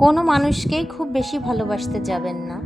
কোনো মানুষকে খুব বেশি ভালোবাসতে যাবেন না।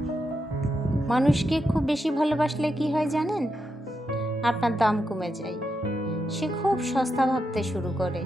মানুষকে খুব বেশি ভালোবাসলে কি হয় জানেন? আপনার দাম কমে যায়। সে খুব সস্তা ভাবতে শুরু করে।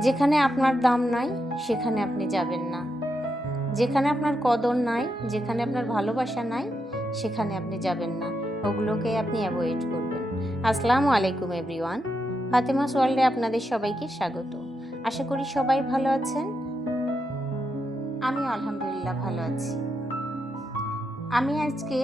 যেখানে আপনার দাম নাই, সেখানে আপনি যাবেন না। যেখানে আপনার কদর নাই, যেখানে আপনার ভালোবাসা নাই, সেখানে আপনি যাবেন না। ওগুলোকে আপনি অ্যাভয়েড করবেন। আসসালামু আলাইকুম এভরিওয়ান ফাতেমাস ওয়ার্ল্ডে আপনাদের সবাইকে স্বাগত। আশা করি সবাই ভালো আছেন। আমি আলহামদুলিল্লাহ ভালো আছি। আমি আজকে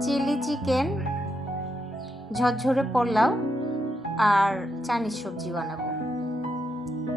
চিলি চিকেন, ঝরঝরে পোলাও আর চাইনিজ সবজি বানাবো।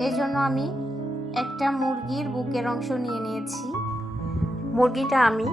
এই জন্য আমি একটা মুরগির বুকের অংশ নিয়ে নিয়েছি। মুরগিটা আমি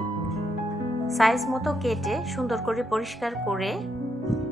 সাইজ মতো কেটে সুন্দর করে পরিষ্কার করে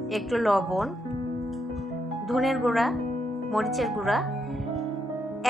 একটু লবণ, ধনের গুঁড়া মরিচের গুঁড়া,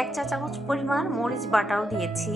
এক চা চামচ পরিমাণ মরিচ বাটাও দিয়েছি,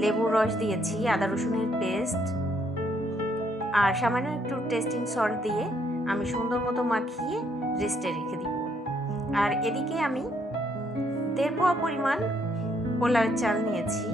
লেবুর রস দিয়েছি, আদা রসুনের পেস্ট, আর সামান্য একটু টেস্টিং সল্ট দিয়ে আমি সুন্দর মতো মাখিয়ে রেস্টে রেখে দিব। আর এদিকে আমি দেড় পোয়া পরিমাণ পোলাওয়ের চাল নিয়েছি,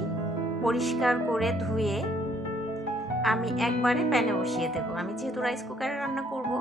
পরিষ্কার করে ধুয়ে আমি একবারে প্যানে বসিয়ে দেবো। আমি যেহেতু রাইস কুকারে রান্না করব,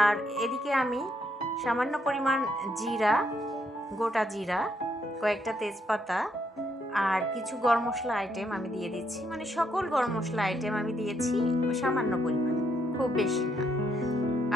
আর এদিকে আমি সামান্য পরিমাণ জিরা, গোটা জিরা, কয়েকটা তেজপাতা আর কিছু গরম মশলা আইটেম আমি দিয়ে দিচ্ছি। মানে সকল গরম মশলা আইটেম আমি দিয়েছি সামান্য পরিমাণ, খুব বেশি না।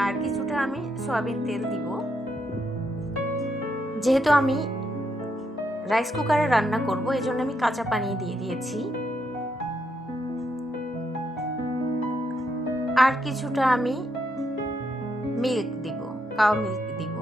আর কিছুটা আমি সয়াবিন তেল দিব। যেহেতু আমি রাইস কুকারে রান্না করব জন্য আমি কাঁচা পানি দিয়ে দিয়েছি। আর কিছুটা আমি মিল্ক দিব। কাউ মিল্ক দিব।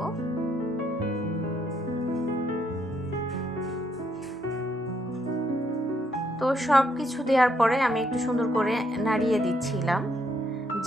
তো সব কিছু দেওয়ার পরে আমি একটু সুন্দর করে নাড়িয়ে দিচ্ছিলাম,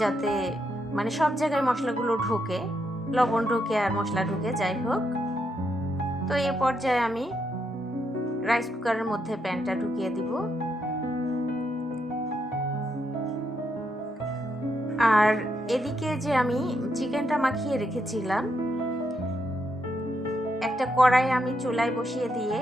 যাতে মানে সব জায়গায় মশলাগুলো ঢোকে, লবণ ঢোকে আর মশলা ঢোকে, যাই হোক। তো এ পর্যায়ে আমি রাইস কুকারের মধ্যে প্যানটা ঢুকিয়ে দিব। আর এদিকে যে আমি চিকেনটা মাখিয়ে রেখেছিলাম, একটা কড়াই আমি চুলায় বসিয়ে দিয়ে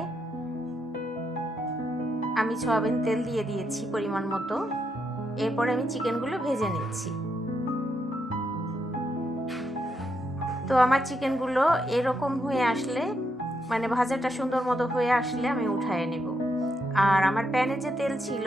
আমি সয়াবিন তেল দিয়ে দিয়েছি পরিমাণ মতো। এরপরে আমি চিকেনগুলো ভেজে নিচ্ছি। তো আমার চিকেনগুলো এরকম হয়ে আসলে মানে ভাজাটা সুন্দর মতো হয়ে আসলে আমি উঠায় নেব। আর আমার প্যানে যে তেল ছিল,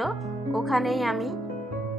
ওখানেই আমি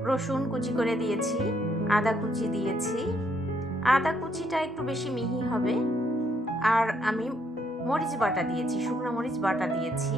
রসুন কুচি করে দিয়েছি। আদা কুচি দিয়েছি। আদা কুচিটা একটু বেশি মিহি হবে। আর আমি মরিচ বাটা দিয়েছি, শুকনো মরিচ বাটা দিয়েছি।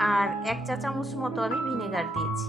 আর এক চা চামচ মতো আমি ভিনেগার দিয়েছি।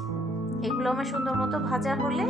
এগুলো আমার সুন্দর মতো ভাজা হলে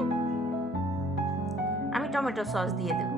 আমি টমেটো সস দিয়ে দেব।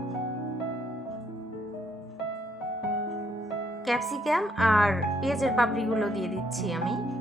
ক্যাপসিকাম আর পেঁয়াজের পাপড়িগুলো দিয়ে দিচ্ছি আমি।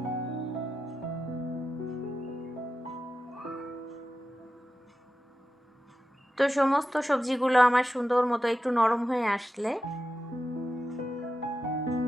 তো সমস্ত সবজিগুলো আমার সুন্দর মতো একটু নরম হয়ে আসলে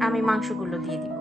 আমি মাংসগুলো দিয়ে দিব।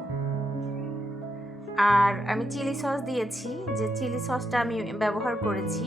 আর আমি চিলি সস দিয়েছি, যে চিলি সসটা আমি ব্যবহার করেছি,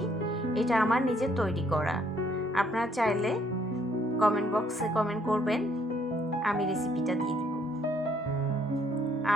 এটা আমার নিজের তৈরি করা। আপনারা চাইলে কমেন্ট বক্সে কমেন্ট করবেন, আমি রেসিপিটা দিয়ে দিব।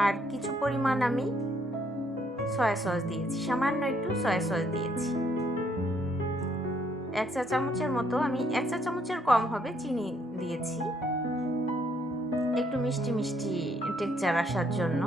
আর কিছু পরিমাণ আমি সয়া সস দিয়েছি, সামান্য একটু সয়া সস দিয়েছি। এক চা চামচের মতো আমি এক চা চামচের কম হবে চিনি দিয়েছি। একটু মিষ্টি মিষ্টি টেক্সচার আসার জন্য।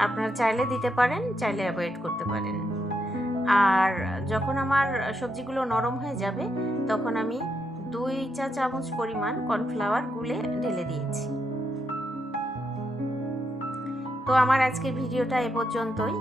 আপনারা চাইলে দিতে পারেন, চাইলে অ্যাভয়েড করতে পারেন। আর যখন আমার সবজিগুলো নরম হয়ে যাবে, তখন আমি দুই চা চামচ পরিমাণ কর্নফ্লাওয়ার গুলে ঢেলে দিয়েছি। তো আমার আজকের ভিডিওটা এ পর্যন্তই।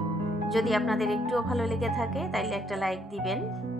যদি আপনাদের একটুও ভালো লেগে থাকে, তাইলে একটা লাইক দিবেন।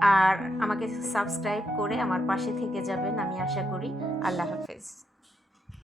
আর আমাকে সাবস্ক্রাইব করে আমার পাশে থেকে যাবেন আমি আশা করি। আল্লাহ হাফেজ।